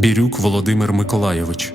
Бірюк Володимир Миколайович.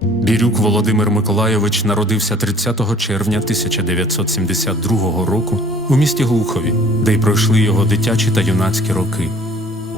Бірюк Володимир Миколайович народився 30 червня 1972 року у місті Глухові, де й пройшли його дитячі та юнацькі роки.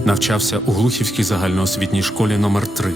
Навчався у Глухівській загальноосвітній школі номер 3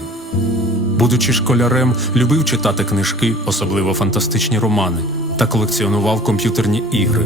Будучи школярем, любив читати книжки, особливо фантастичні романи, та колекціонував комп'ютерні ігри.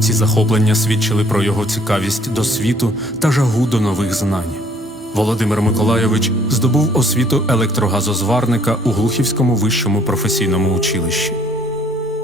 Ці захоплення свідчили про його цікавість до світу та жагу до нових знань. Володимир Миколайович здобув освіту електрогазозварника у Глухівському вищому професійному училищі.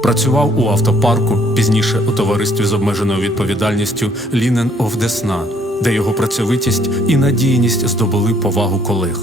Працював у автопарку, пізніше у товаристві з обмеженою відповідальністю Лінен of Десна, де його працьовитість і надійність здобули повагу колег.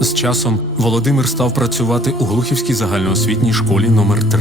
З часом Володимир став працювати у Глухівській загальноосвітній школі номер 3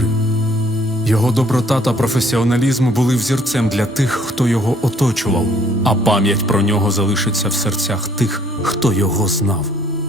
Його доброта та професіоналізм були взірцем для тих, хто його оточував, а пам'ять про нього залишиться в серцях тих, хто його знав.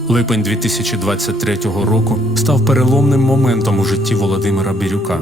Липень 2023 року став переломним моментом у житті Володимира Бірюка.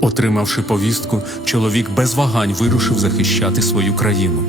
Отримавши повістку, чоловік без вагань вирушив захищати свою країну.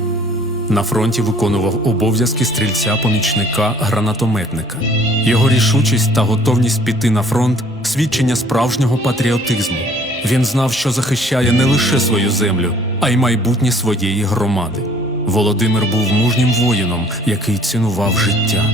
На фронті виконував обов'язки стрільця-помічника гранатометника. Його рішучість та готовність піти на фронт свідчення справжнього патріотизму. Він знав, що захищає не лише свою землю, а й майбутнє своєї громади. Володимир був мужнім воїном, який цінував життя.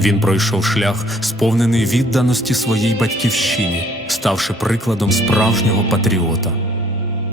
Він пройшов шлях, сповнений відданості своїй батьківщині, ставши прикладом справжнього патріота.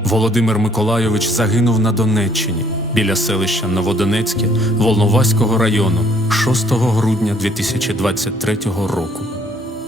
Володимир Миколайович загинув на Донеччині біля селища Новодонецьке Волноваського району 6 грудня 2023 року.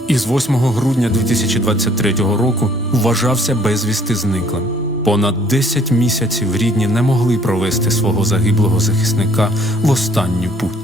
Із 8 грудня 2023 року вважався безвісти зниклим. Понад 10 місяців рідні не могли провести свого загиблого захисника в останню путь.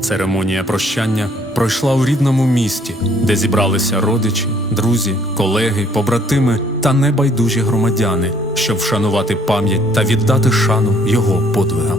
Церемонія прощання пройшла у рідному місті, де зібралися родичі, друзі, колеги, побратими та небайдужі громадяни, щоб вшанувати пам'ять та віддати шану його подвигам.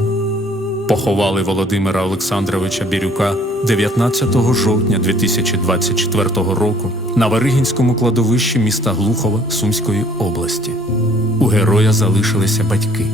Поховали Володимира Олександровича Бірюка 19 жовтня 2024 року на Варигінському кладовищі міста Глухова Сумської області. У героя залишилися батьки.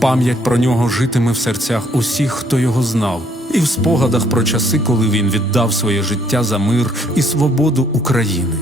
Пам'ять про нього житиме в серцях усіх, хто його знав, і в спогадах про часи, коли він віддав своє життя за мир і свободу України.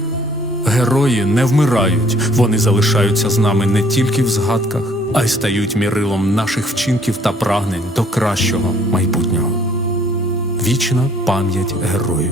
Герої не вмирають, вони залишаються з нами не тільки в згадках, а й стають мірилом наших вчинків та прагнень до кращого майбутнього. Вічна пам'ять герою.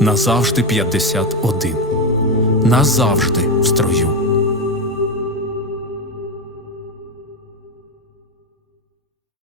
Назавжди 51. Назавжди в строю.